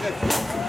Hareket.